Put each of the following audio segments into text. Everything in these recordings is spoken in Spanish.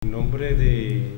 En nombre de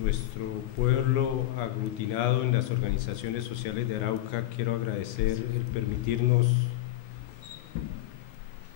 nuestro pueblo aglutinado en las organizaciones sociales de Arauca, quiero agradecer el permitirnos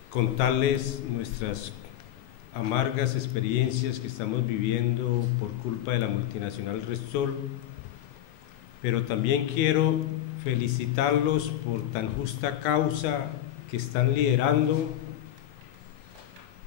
contarles nuestras amargas experiencias que estamos viviendo por culpa de la multinacional Restol, pero también quiero felicitarlos por tan justa causa que están liderando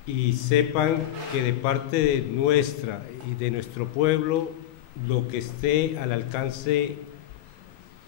y sepan que de parte de nuestra y de nuestro pueblo, lo que esté al alcance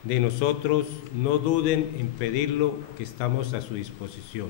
de nosotros, no duden en pedirlo, que estamos a su disposición.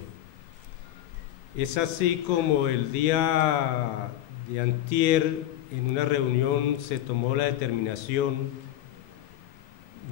Es así como el día de antier, en una reunión, se tomó la determinación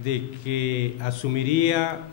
de que asumiría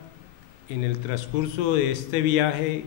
en el transcurso de este viaje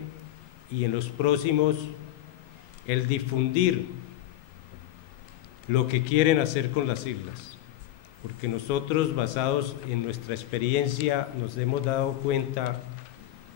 y en los próximos el difundir lo que quieren hacer con las islas, porque nosotros basados en nuestra experiencia nos hemos dado cuenta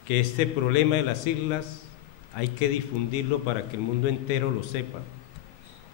que este problema de las islas hay que difundirlo para que el mundo entero lo sepa,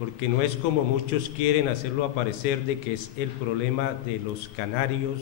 porque no es como muchos quieren hacerlo aparecer de que es el problema de los canarios,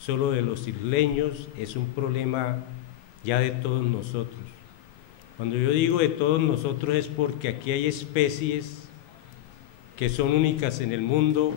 solo de los isleños, es un problema ya de todos nosotros. Cuando yo digo de todos nosotros es porque aquí hay especies que son únicas en el mundo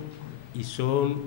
y son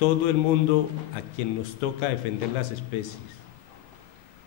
todo el mundo a quien nos toca defender las especies.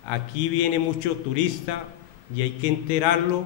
Aquí viene mucho turista y hay que enterarlo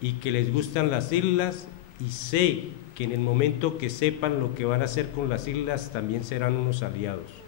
y que les gustan las islas y sé que en el momento que sepan lo que van a hacer con las islas también serán unos aliados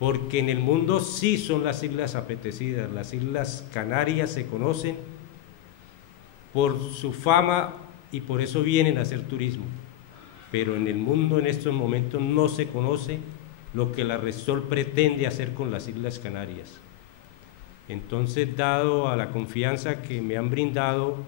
porque en el mundo sí son las islas apetecidas, las islas Canarias se conocen por su fama y por eso vienen a hacer turismo, pero en el mundo en estos momentos no se conoce lo que la Resol pretende hacer con las Islas Canarias. Entonces, dado a la confianza que me han brindado,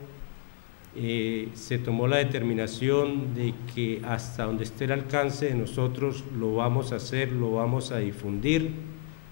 eh, se tomó la determinación de que hasta donde esté el alcance de nosotros lo vamos a hacer, lo vamos a difundir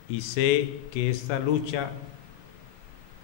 y sé que esta lucha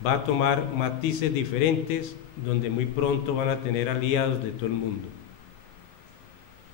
va a tomar matices diferentes donde muy pronto van a tener aliados de todo el mundo.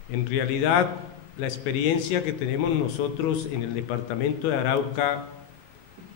En realidad, la experiencia que tenemos nosotros en el departamento de Arauca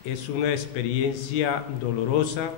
es una experiencia dolorosa,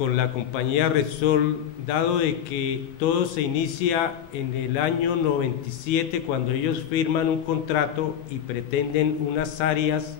con la compañía Repsol, dado de que todo se inicia en el año 97 cuando ellos firman un contrato y pretenden unas áreas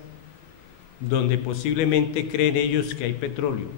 donde posiblemente creen ellos que hay petróleo.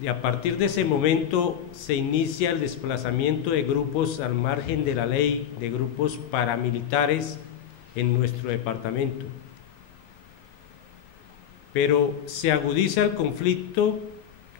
Y a partir de ese momento se inicia el desplazamiento de grupos al margen de la ley, de grupos paramilitares en nuestro departamento. Pero se agudiza el conflicto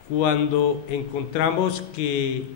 cuando encontramos que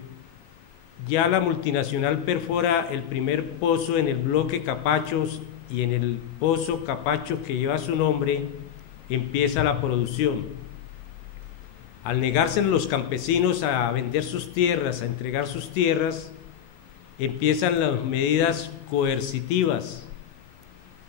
ya la multinacional perfora el primer pozo en el bloque Capachos y en el pozo Capacho que lleva su nombre empieza la producción. Al negarse los campesinos a vender sus tierras, a entregar sus tierras, empiezan las medidas coercitivas.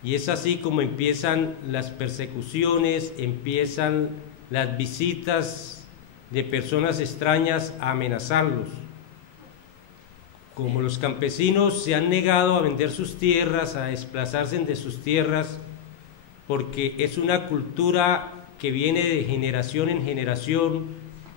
Y es así como empiezan las persecuciones, empiezan las visitas de personas extrañas a amenazarlos. Como los campesinos se han negado a vender sus tierras, a desplazarse de sus tierras, porque es una cultura que viene de generación en generación,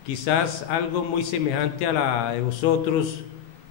quizás algo muy semejante a la de vosotros,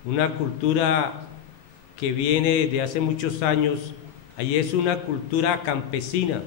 una cultura que viene de hace muchos años, allí es una cultura campesina,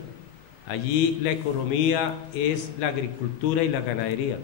allí la economía es la agricultura y la ganadería.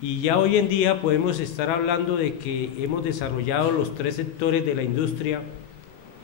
Y ya hoy en día podemos estar hablando de que hemos desarrollado los tres sectores de la industria,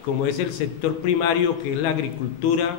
como es el sector primario, que es la agricultura,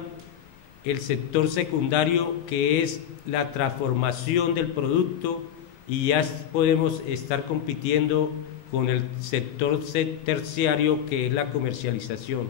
el sector secundario, que es la transformación del producto, y ya podemos estar compitiendo con el sector terciario, que es la comercialización.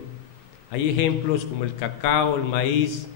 Hay ejemplos como el cacao, el maíz.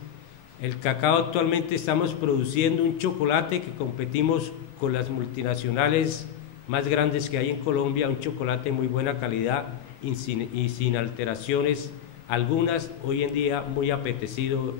El cacao actualmente estamos produciendo un chocolate que competimos con las multinacionales más grandes que hay en Colombia, un chocolate de muy buena calidad y sin, alteraciones, algunas hoy en día muy apetecido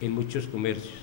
en muchos comercios.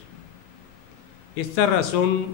Esta razón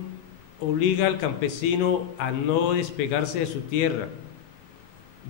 obliga al campesino a no despegarse de su tierra.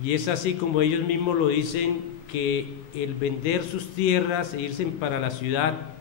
Y es así como ellos mismos lo dicen, que el vender sus tierras e irse para la ciudad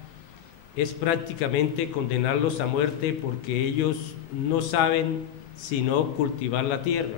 es prácticamente condenarlos a muerte porque ellos no saben sino cultivar la tierra.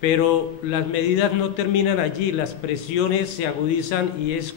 Pero las medidas no terminan allí, las presiones se agudizan y es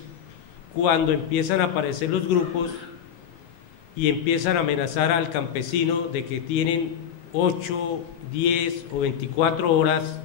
cuando empiezan a aparecer los grupos y empiezan a amenazar al campesino de que tienen 8, 10 o 24 horas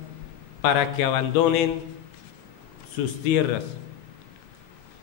para que abandonen sus tierras.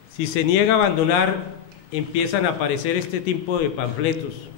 Si se niega a abandonar, empiezan a aparecer este tipo de panfletos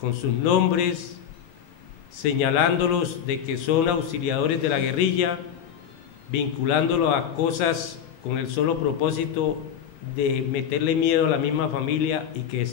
con sus nombres, señalándolos de que son auxiliadores de la guerrilla, vinculándolo a cosas con el solo propósito de meterle miedo a la misma familia y que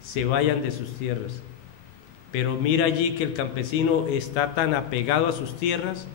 se vayan de sus tierras. Pero mira allí que el campesino está tan apegado a sus tierras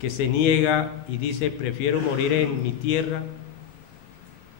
que se niega y dice, prefiero morir en mi tierra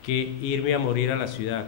que irme a morir a la ciudad.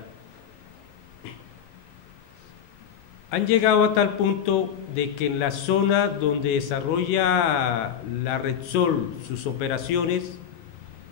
Han llegado a tal punto de que en la zona donde desarrolla la Red Sol sus operaciones,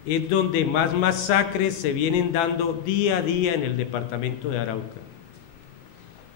es donde más masacres se vienen dando día a día en el departamento de Arauca.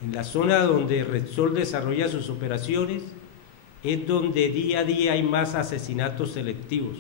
En la zona donde Repsol desarrolla sus operaciones es donde día a día hay más asesinatos selectivos.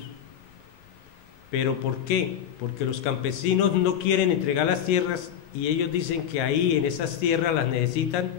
¿Pero por qué? Porque los campesinos no quieren entregar las tierras y ellos dicen que ahí en esas tierras las necesitan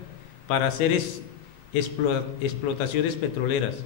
para hacer explotaciones petroleras.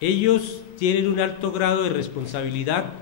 Ellos tienen un alto grado de responsabilidad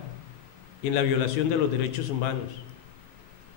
en la violación de los derechos humanos,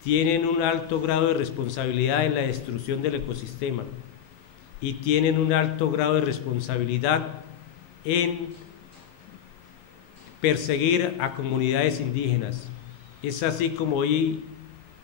tienen un alto grado de responsabilidad en la destrucción del ecosistema y tienen un alto grado de responsabilidad en perseguir a comunidades indígenas. Es así como hoy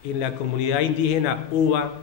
en la comunidad indígena UBA,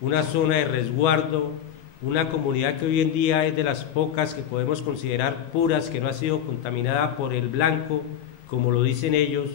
una zona de resguardo, una comunidad que hoy en día es de las pocas que podemos considerar puras, que no ha sido contaminada por el blanco, como lo dicen ellos,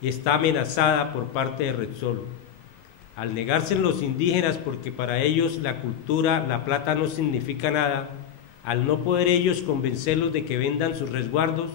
y está amenazada por parte de Repsol. Al negarse los indígenas porque para ellos la cultura, la plata no significa nada, al no poder ellos convencerlos de que vendan sus resguardos,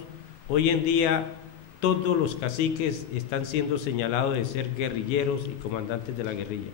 hoy en día todos los caciques están siendo señalados de ser guerrilleros y comandantes de la guerrilla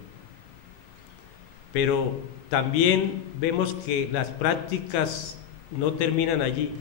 pero también vemos que las prácticas no terminan allí.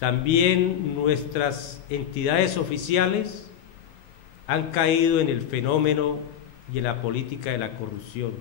También nuestras entidades oficiales han caído en el fenómeno y en la política de la corrupción.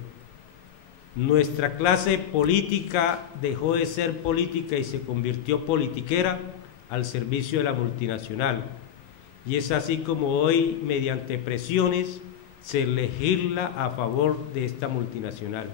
Nuestra clase política dejó de ser política y se convirtió politiquera al servicio de la multinacional. Y es así como hoy, mediante presiones, se legisla a favor de esta multinacional.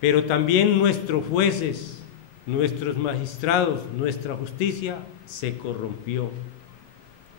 Pero también nuestros jueces, nuestros magistrados, nuestra justicia se corrompió.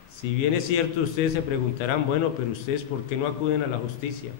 Si bien es cierto, ustedes se preguntarán, bueno, pero ustedes ¿por qué no acuden a la justicia?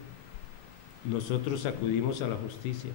Nosotros acudimos a la justicia,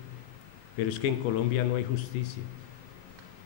pero es que en Colombia no hay justicia.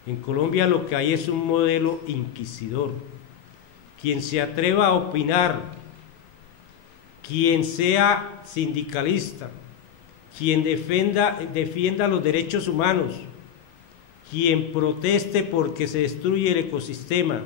En Colombia lo que hay es un modelo inquisidor. Quien se atreva a opinar quien sea sindicalista, quien defienda los derechos humanos, quien proteste porque se destruye el ecosistema,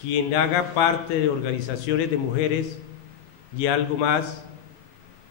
quien haga parte de organizaciones de mujeres y algo más,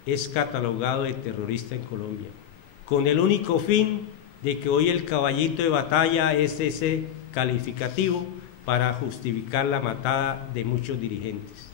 es catalogado de terrorista en Colombia, con el único fin de que hoy el caballito de batalla es ese calificativo para justificar la matada de muchos dirigentes.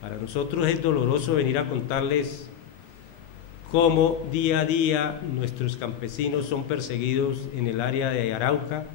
Para nosotros es doloroso venir a contarles cómo día a día nuestros campesinos son perseguidos en el área de Arauca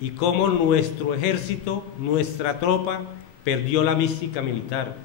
y cómo nuestro ejército, nuestra tropa, perdió la mística militar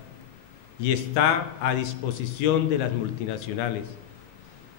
y está a disposición de las multinacionales.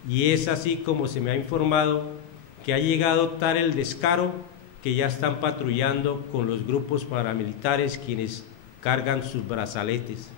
Y es así como se me ha informado que ha llegado tal el descaro que ya están patrullando con los grupos paramilitares quienes cargan sus brazaletes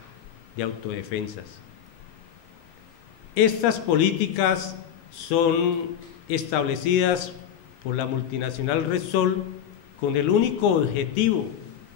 de autodefensas. Estas políticas son establecidas por la multinacional Resol con el único objetivo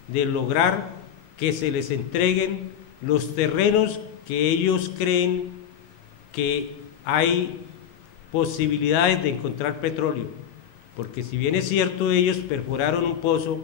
de lograr que se les entreguen los terrenos que ellos creen que hay posibilidades de encontrar petróleo, porque si bien es cierto ellos perforaron un pozo,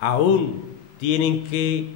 aún tienen que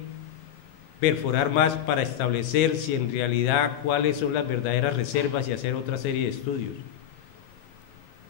perforar más para establecer si en realidad cuáles son las verdaderas reservas y hacer otra serie de estudios.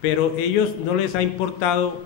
Pero ellos no les ha importado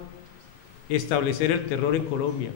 establecer el terror en Colombia.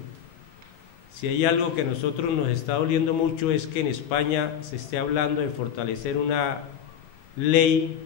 Si hay algo que a nosotros nos está doliendo mucho es que en España se esté hablando de fortalecer una ley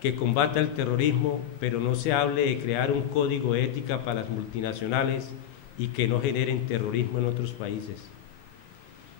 que combata el terrorismo, pero no se hable de crear un código ética para las multinacionales y que no generen terrorismo en otros países.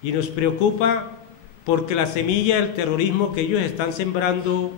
Y nos preocupa porque la semilla del terrorismo que ellos están sembrando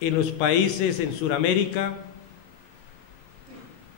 en los países en Sudamérica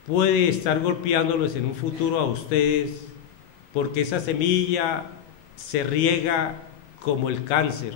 puede estar golpeándolos en un futuro a ustedes porque esa semilla se riega como el cáncer.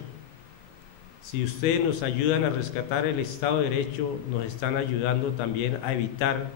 Si ustedes nos ayudan a rescatar el Estado de Derecho, nos están ayudando también a evitar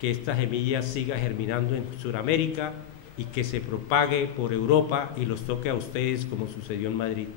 que esta semilla siga germinando en Sudamérica y que se propague por Europa y los toque a ustedes como sucedió en Madrid.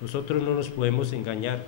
Nosotros no nos podemos engañar.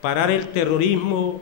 Parar el terrorismo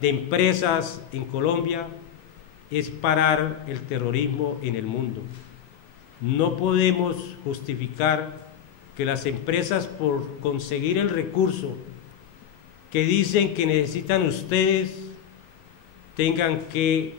de empresas en Colombia es parar el terrorismo en el mundo. No podemos justificar que las empresas por conseguir el recurso que dicen que necesitan ustedes tengan que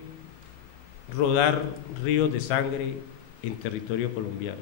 rodar ríos de sangre en territorio colombiano.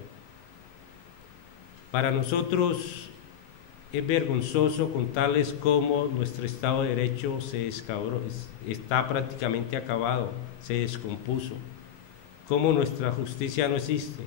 Para nosotros es vergonzoso contarles cómo nuestro Estado de Derecho se descabró, está prácticamente acabado, se descompuso, cómo nuestra justicia no existe.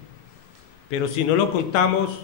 Pero si no lo contamos,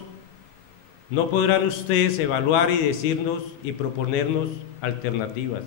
no podrán ustedes evaluar y decirnos y proponernos alternativas.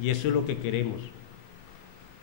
Y eso es lo que queremos.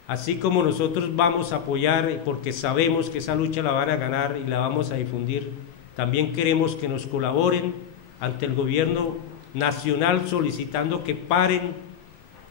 Así como nosotros vamos a apoyar porque sabemos que esa lucha la van a ganar y la vamos a difundir, también queremos que nos colaboren ante el gobierno nacional solicitando que paren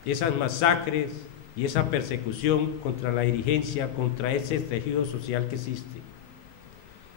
esas masacres y esa persecución contra la dirigencia, contra ese tejido social que existe.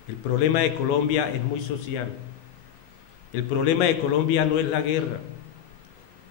El problema de Colombia es muy social. El problema de Colombia no es la guerra.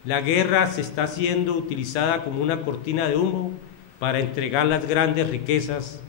La guerra se está siendo utilizada como una cortina de humo para entregar las grandes riquezas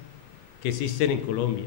que existen en Colombia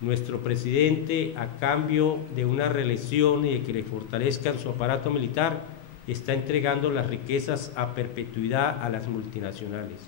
nuestro presidente, a cambio de una reelección y de que le fortalezcan su aparato militar, está entregando las riquezas a perpetuidad a las multinacionales.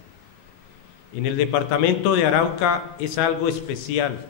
En el departamento de Arauca es algo especial.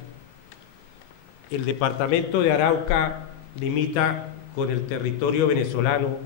El departamento de Arauca limita con el territorio venezolano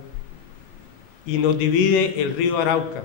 y nos divide el río Arauca.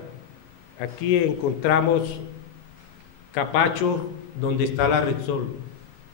Aquí encontramos Capacho, donde está la Red Sol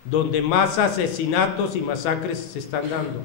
donde más asesinatos y masacres se están dando,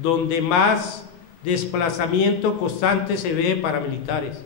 donde más desplazamiento constante se ve para militares.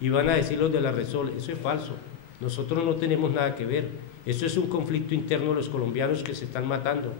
Y van a decir los de la Resol, eso es falso, nosotros no tenemos nada que ver, eso es un conflicto interno de los colombianos que se están matando.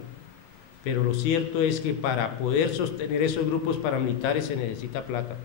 Pero lo cierto es que para poder sostener esos grupos paramilitares se necesita plata.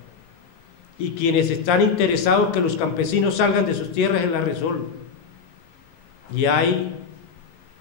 Y quienes están interesados que los campesinos salgan de sus tierras en la Resol. Y hay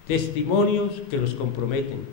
testimonios que los comprometen.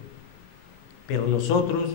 Pero nosotros,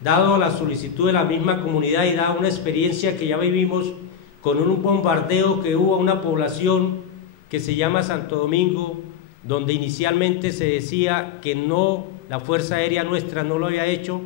dado la solicitud de la misma comunidad y dado una experiencia que ya vivimos con un bombardeo que hubo a una población que se llama Santo Domingo, donde inicialmente se decía que no, la Fuerza Aérea nuestra no lo había hecho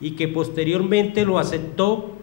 y que posteriormente lo aceptó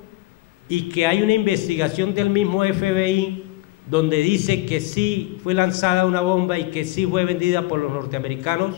y que hay una investigación del mismo FBI donde dice que sí fue lanzada una bomba y que sí fue vendida por los norteamericanos,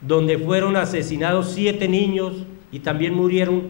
donde fueron asesinados siete niños y también murieron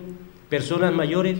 personas mayores,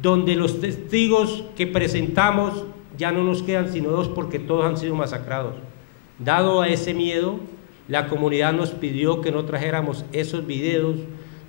donde los testigos que presentamos ya no nos quedan sino dos porque todos han sido masacrados. Dado a ese miedo, la comunidad nos pidió que no trajéramos esos videos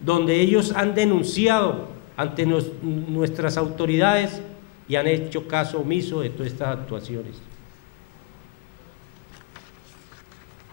donde ellos han denunciado ante nuestras autoridades y han hecho caso omiso de todas estas actuaciones.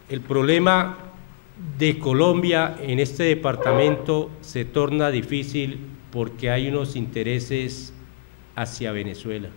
El problema de Colombia en este departamento se torna difícil porque hay unos intereses hacia Venezuela.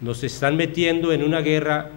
Nos están metiendo en una guerra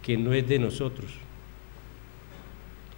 que no es de nosotros.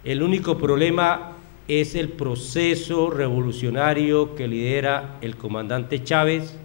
El único problema es el proceso revolucionario que lidera el comandante Chávez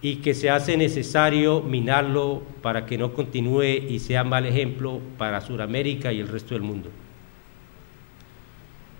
y que se hace necesario minarlo para que no continúe y sea mal ejemplo para Sudamérica y el resto del mundo.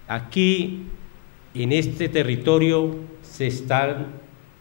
Aquí, en este territorio, se están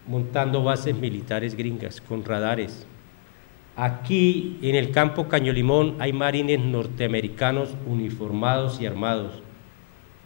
montando bases militares gringas con radares. Aquí, en el campo Caño Limón, hay marines norteamericanos uniformados y armados,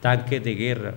tanques de guerra.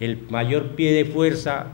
El mayor pie de fuerza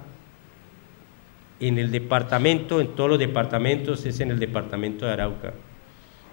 en el departamento, en todos los departamentos, es en el departamento de Arauca.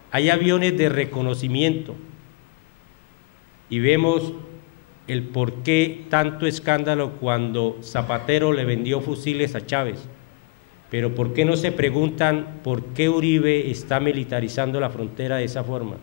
Hay aviones de reconocimiento y vemos el por qué tanto escándalo cuando Zapatero le vendió fusiles a Chávez. Pero ¿por qué no se preguntan por qué Uribe está militarizando la frontera de esa forma?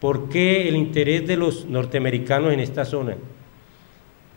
¿Por qué el interés de los norteamericanos en esta zona?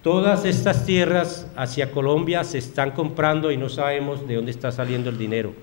Todas estas tierras hacia Colombia se están comprando y no sabemos de dónde está saliendo el dinero,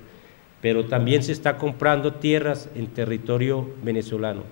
pero también se está comprando tierras en territorio venezolano.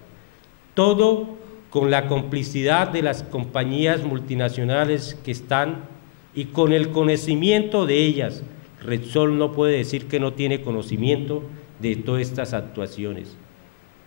Todo con la complicidad de las compañías multinacionales que están y con el conocimiento de ellas. Repsol no puede decir que no tiene conocimiento de todas estas actuaciones.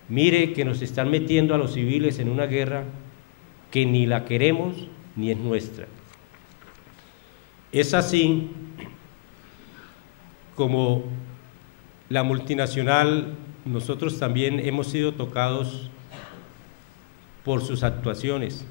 Mire que nos están metiendo a los civiles en una guerra que ni la queremos ni es nuestra. Es así como la multinacional, nosotros también hemos sido tocados por sus actuaciones.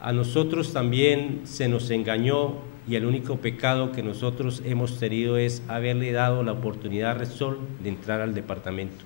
A nosotros también se nos engañó y el único pecado que nosotros hemos tenido es haberle dado la oportunidad a Resol de entrar al departamento.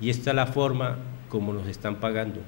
Y esta es la forma como nos están pagando.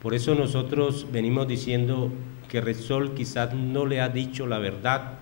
Por eso nosotros venimos diciendo que Resol quizás no le ha dicho la verdad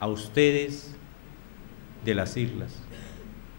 a ustedes de las islas,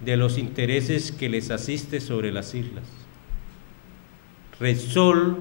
de los intereses que les asiste sobre las islas. Resol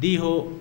dijo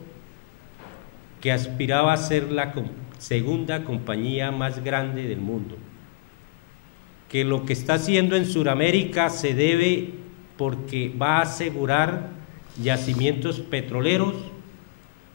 que aspiraba a ser la segunda compañía más grande del mundo, que lo que está haciendo en Sudamérica se debe porque va a asegurar yacimientos petroleros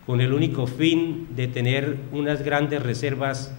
con el único fin de tener unas grandes reservas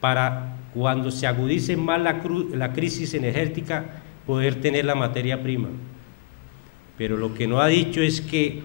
para cuando se agudice más la, la crisis energética poder tener la materia prima. Pero lo que no ha dicho es que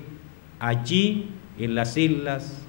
allí, en las islas,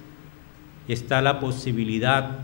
está la posibilidad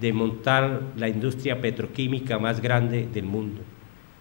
de montar la industria petroquímica más grande del mundo.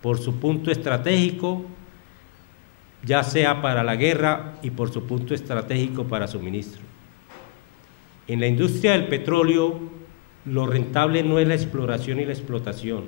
Por su punto estratégico, ya sea para la guerra y por su punto estratégico para suministro. En la industria del petróleo, lo rentable no es la exploración y la explotación.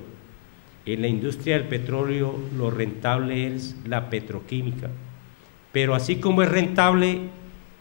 En la industria del petróleo, lo rentable es la petroquímica. Pero así como es rentable,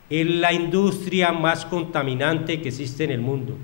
es la industria más contaminante que existe en el mundo.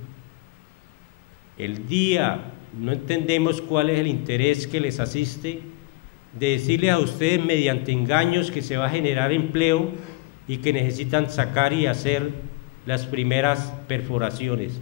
El día no entendemos cuál es el interés que les asiste, de decirles a ustedes mediante engaños que se va a generar empleo y que necesitan sacar y hacer las primeras perforaciones.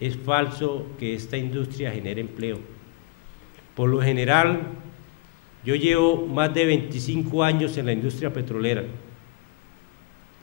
Es falso que esta industria genere empleo. Por lo general, yo llevo más de 25 años en la industria petrolera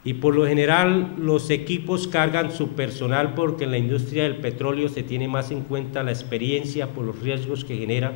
y por lo general los equipos cargan su personal porque en la industria del petróleo se tiene más en cuenta la experiencia por los riesgos que genera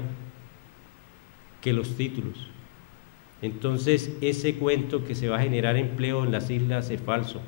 que los títulos. Entonces, ese cuento que se va a generar empleo en las islas es falso.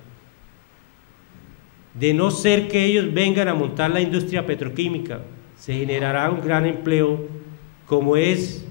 De no ser que ellos vengan a montar la industria petroquímica, se generará un gran empleo, como es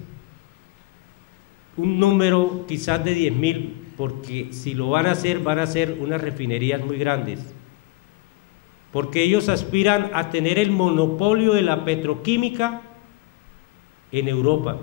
un número quizás de 10 mil, porque si lo van a hacer, van a ser unas refinerías muy grandes. Porque ellos aspiran a tener el monopolio de la petroquímica en Europa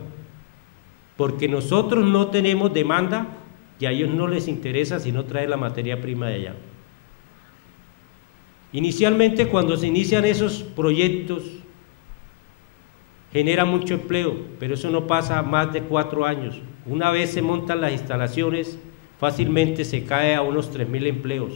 porque nosotros no tenemos demanda y a ellos no les interesa si no trae la materia prima de allá. Inicialmente cuando se inician esos proyectos genera mucho empleo, pero eso no pasa más de cuatro años. Una vez se montan las instalaciones, fácilmente se cae a unos 3.000 empleos.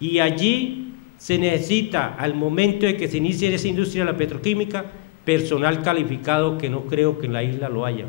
Y allí se necesita, al momento de que se inicie esa industria de la petroquímica, personal calificado que no creo que en la isla lo haya.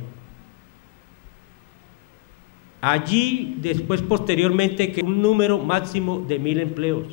Allí, después, posteriormente, que un número máximo de mil empleos.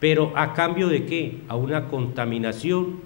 Pero a cambio de qué? A una contaminación,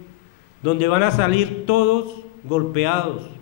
donde van a salir todos golpeados.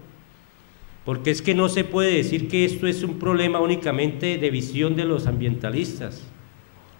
Porque es que no se puede decir que esto es un problema únicamente de visión de los ambientalistas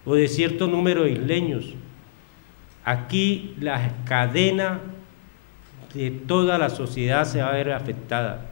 o de cierto número de isleños. Aquí la cadena de toda la sociedad se va a ver afectada.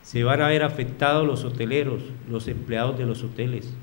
Se van a ver afectados los hoteleros, los empleados de los hoteles.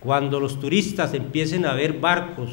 Cuando los turistas empiecen a ver barcos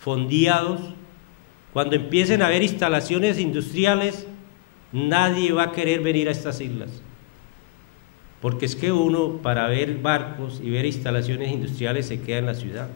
fondeados, cuando empiecen a ver instalaciones industriales, nadie va a querer venir a estas islas. Porque es que uno para ver barcos y ver instalaciones industriales se queda en la ciudad.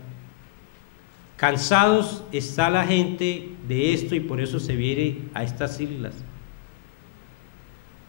Cansados está la gente de esto y por eso se viene a estas islas.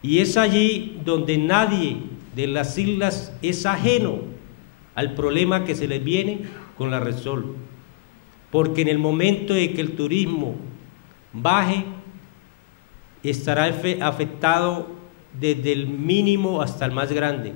Y es allí donde nadie de las islas es ajeno al problema que se les viene con la Resol. Porque en el momento de que el turismo baje, estará afectado desde el mínimo hasta el más grande.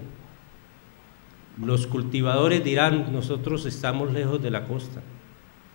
Los cultivadores dirán, nosotros estamos lejos de la costa.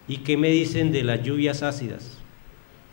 ¿Y qué me dicen de las lluvias ácidas?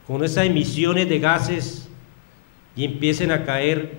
Con esas emisiones de gases y empiecen a caer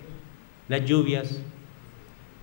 las lluvias.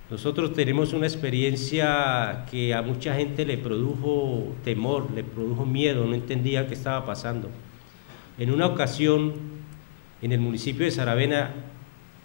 Nosotros tenemos una experiencia que a mucha gente le produjo temor, le produjo miedo, no entendía qué estaba pasando. En una ocasión, en el municipio de Saravena,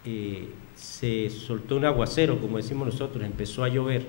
eh, se soltó un aguacero, como decimos nosotros, empezó a llover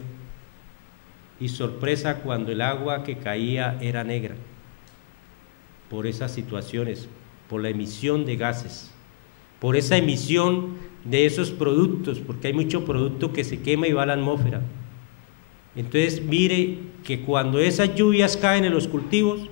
y sorpresa cuando el agua que caía era negra por esas situaciones, por la emisión de gases, por esa emisión de esos productos, porque hay mucho producto que se quema y va a la atmósfera. Entonces mire que cuando esas lluvias caen en los cultivos,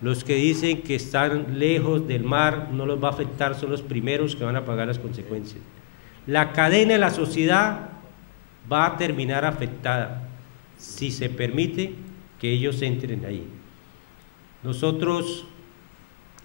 los que dicen que están lejos del mar no los va a afectar, son los primeros que van a pagar las consecuencias. La cadena de la sociedad va a terminar afectada si se permite que ellos entren ahí. Nosotros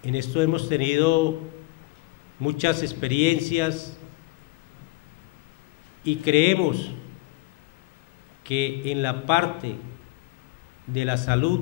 en esto hemos tenido muchas experiencias y creemos que en la parte de la salud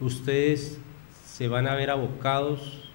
ustedes se van a ver abocados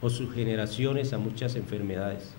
o sus generaciones a muchas enfermedades.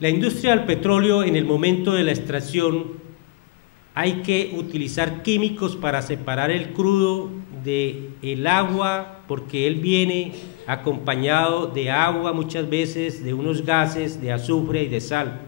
La industria del petróleo en el momento de la extracción hay que utilizar químicos para separar el crudo del el agua porque él viene acompañado de agua muchas veces, de unos gases, de azufre y de sal.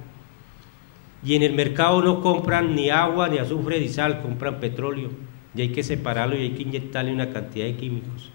Y en el mercado no compran ni agua, ni azufre, ni sal, compran petróleo. Y hay que separarlo y hay que inyectarle una cantidad de químicos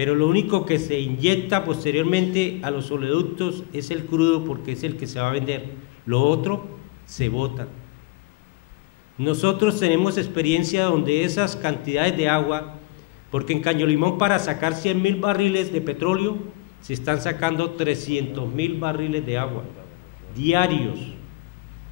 pero lo único que se inyecta posteriormente a los oleoductos es el crudo porque es el que se va a vender. Lo otro se bota. Nosotros tenemos experiencia donde esas cantidades de agua, porque en Caño Limón para sacar 100 mil barriles de petróleo se están sacando 300 mil barriles de agua diarios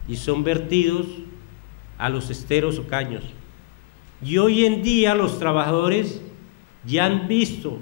y son vertidos a los esteros o caños. Y hoy en día los trabajadores ya han visto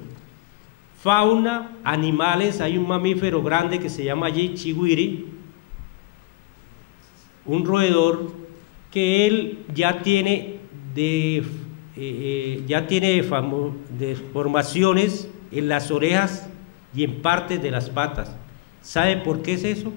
fauna, animales, hay un mamífero grande que se llama allí chihuiri, un roedor que él ya tiene de, eh, eh, ya tiene deformaciones en las orejas y en partes de las patas. ¿Sabe por qué es eso?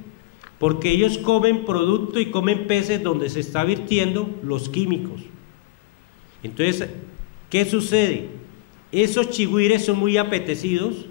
Porque ellos comen producto y comen peces donde se está virtiendo los químicos. Entonces, ¿qué sucede? Esos chigüires son muy apetecidos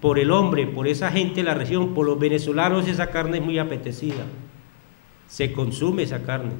por el hombre, por esa gente de la región, por los venezolanos esa carne es muy apetecida. Se consume esa carne.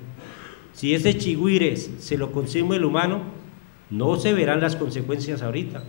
Si ese chigüire se lo consume el humano, no se verán las consecuencias ahorita,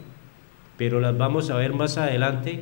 pero las vamos a ver más adelante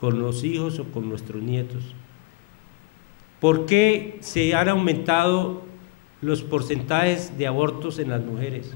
con los hijos o con nuestros nietos. ¿Por qué se han aumentado los porcentajes de abortos en las mujeres?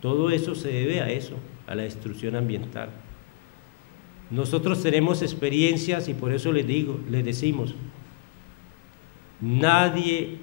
Todo eso se debe a eso, a la destrucción ambiental. Nosotros tenemos experiencias y por eso les digo, les decimos, nadie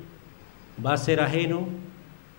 va a ser ajeno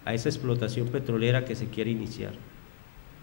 a esa explotación petrolera que se quiere iniciar,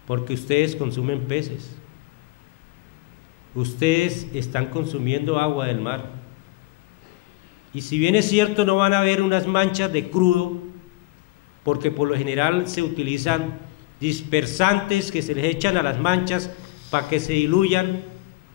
porque ustedes consumen peces, ustedes están consumiendo agua del mar Y si bien es cierto, no van a haber unas manchas de crudo, porque por lo general se utilizan dispersantes que se les echan a las manchas para que se diluyan,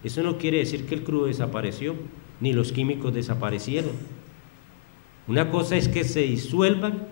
eso no quiere decir que el crudo desapareció, ni los químicos desaparecieron. Una cosa es que se disuelvan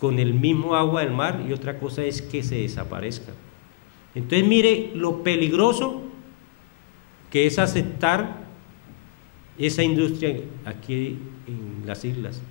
con el mismo agua del mar y otra cosa es que se desaparezcan. Entonces mire lo peligroso que es aceptar esa industria aquí en las islas.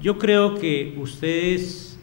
Yo creo que ustedes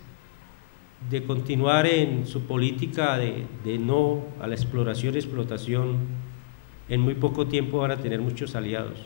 de continuar en su política de, no a la exploración y explotación, en muy poco tiempo van a tener muchos aliados.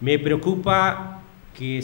Me preocupa que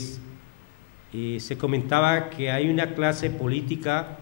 eh, se comentaba que hay una clase política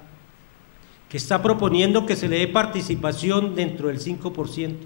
que está proponiendo que se le dé participación dentro del 5%.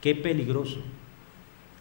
Qué peligroso.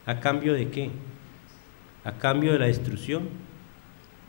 ¿A cambio de qué? ¿A cambio de la destrucción?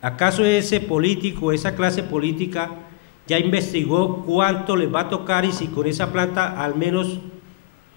¿Acaso ese político, esa clase política, ya investigó cuánto les va a tocar y si con esa planta al menos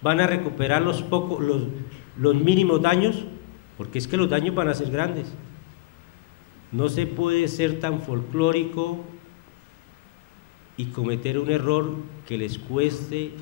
van a recuperar los, pocos, los, mínimos daños? Porque es que los daños van a ser grandes. No se puede ser tan folclórico y cometer un error que les cueste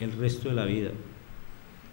el resto de la vida.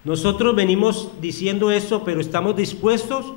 Nosotros venimos diciendo eso, pero estamos dispuestos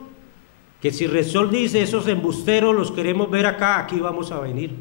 que si Resol dice esos embusteros los queremos ver acá, aquí vamos a venir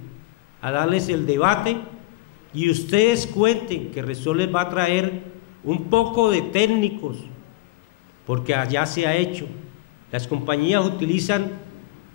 a darles el debate y ustedes cuenten que Resol les va a traer un poco de técnicos, porque allá se ha hecho. Las compañías utilizan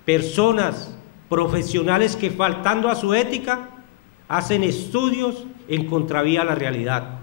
personas profesionales que faltando a su ética hacen estudios en contravía a la realidad.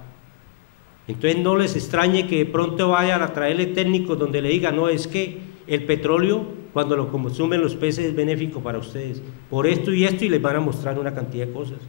Entonces no les extrañe que de pronto vayan a traerle técnicos donde le digan, no, es que el petróleo cuando lo consumen los peces es benéfico para ustedes, por esto y esto y les van a mostrar una cantidad de cosas,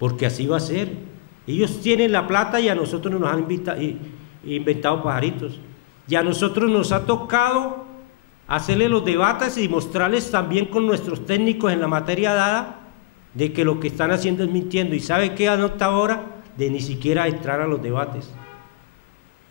porque así va a ser. Ellos tienen la plata y a nosotros nos han inventado pajaritos. Y a nosotros nos ha tocado hacerle los debates y mostrarles también con nuestros técnicos en la materia dada de que lo que están haciendo es mintiendo. ¿Y sabe qué anota ahora? De ni siquiera entrar a los debates.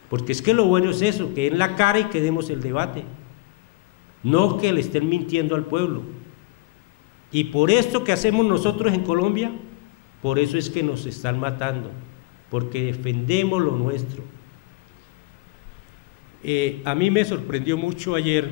Porque es que lo bueno es eso, que en la cara y que demos el debate. No que le estén mintiendo al pueblo. Y por esto que hacemos nosotros en Colombia, por eso es que nos están matando, porque defendemos lo nuestro. Eh, a mí me sorprendió mucho ayer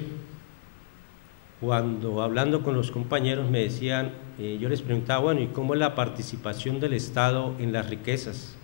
cuando hablando con los compañeros me decían, eh, yo les preguntaba, bueno, ¿y cómo es la participación del Estado en las riquezas?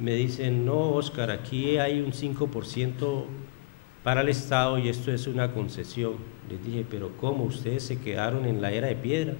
Me dicen, no, Oscar, aquí hay un 5% para el Estado y esto es una concesión. Les dije, pero ¿cómo? Ustedes se quedaron en la era de piedra.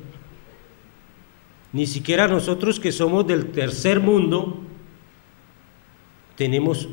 Ni siquiera nosotros que somos del tercer mundo tenemos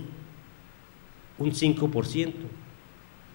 un 5%.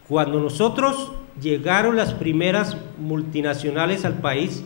Cuando nosotros llegaron las primeras multinacionales al país,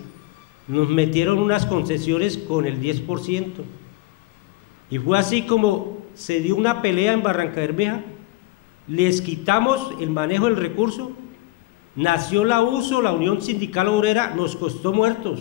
nos metieron unas concesiones con el 10%. Y fue así como se dio una pelea en Barranca Bermeja, les quitamos el manejo del recurso, nació la USO, la Unión Sindical Obrera, nos costó muertos,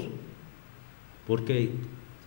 porque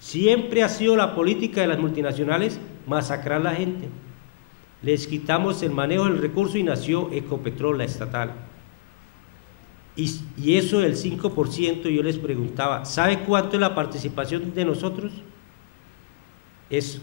siempre ha sido la política de las multinacionales masacrar a la gente. Les quitamos el manejo del recurso y nació Ecopetrol, la estatal. Y, eso del 5%, yo les preguntaba, ¿sabe cuánto es la participación de nosotros? Es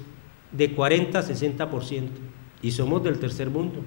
de 40 a 60%. Y somos del tercer mundo.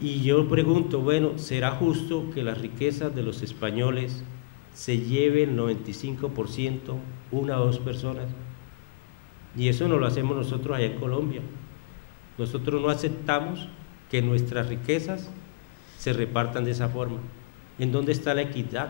Y yo pregunto, bueno, ¿será justo que las riquezas de los españoles se lleven 95% una o dos personas? Y eso no lo hacemos nosotros allá en Colombia. Nosotros no aceptamos que nuestras riquezas se repartan de esa forma. ¿En dónde está la equidad?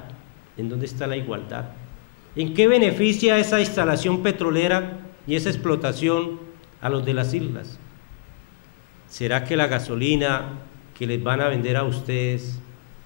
¿En dónde está la igualdad? ¿En qué beneficia esa instalación petrolera y esa explotación a los de las islas? ¿Será que la gasolina que les van a vender a ustedes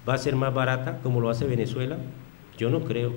va a ser más barata como lo hace Venezuela? Yo no creo.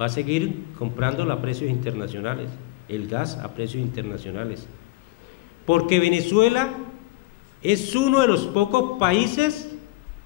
Va a seguir comprando a precios internacionales, el gas a precios internacionales. Porque Venezuela es uno de los pocos países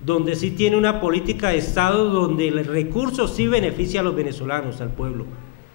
donde sí tiene una política de Estado donde el recurso sí beneficia a los venezolanos, al pueblo.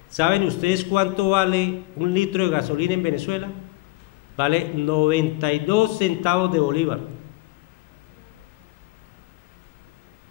¿Saben ustedes cuánto vale un litro de gasolina en Venezuela? Vale 92 centavos de bolívar.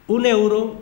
Un euro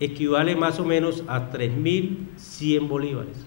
equivale más o menos a 3.100 bolívares.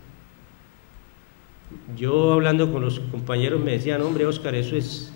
Yo hablando con los compañeros me decían, hombre Oscar, eso es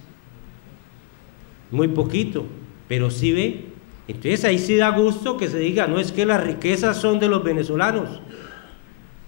muy poquito, pero sí ve. Entonces ahí sí da gusto que se diga, no es que las riquezas son de los venezolanos,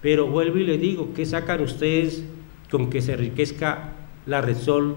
pero vuelvo y le digo, ¿qué sacan ustedes con que se enriquezca la Resol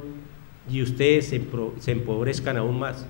y ustedes se, empobrezcan aún más?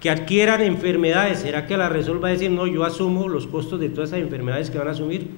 Que adquieran enfermedades, ¿será que la Resol va a decir, no, yo asumo los costos de todas esas enfermedades que van a asumir?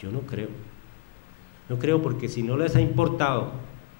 Yo no creo. No creo porque si no les ha importado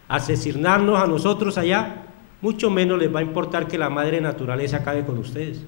asesinarnos a nosotros allá, mucho menos les va a importar que la madre naturaleza acabe con ustedes,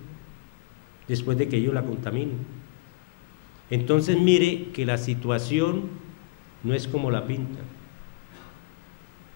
después de que ellos la contaminen. Entonces mire que la situación no es como la pinta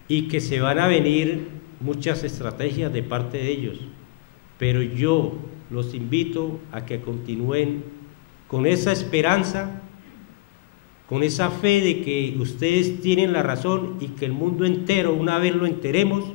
y que se van a venir muchas estrategias de parte de ellos, pero yo los invito a que continúen con esa esperanza con esa fe de que ustedes tienen la razón y que el mundo entero, una vez lo enteremos,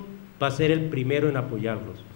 va a ser el primero en apoyarlos.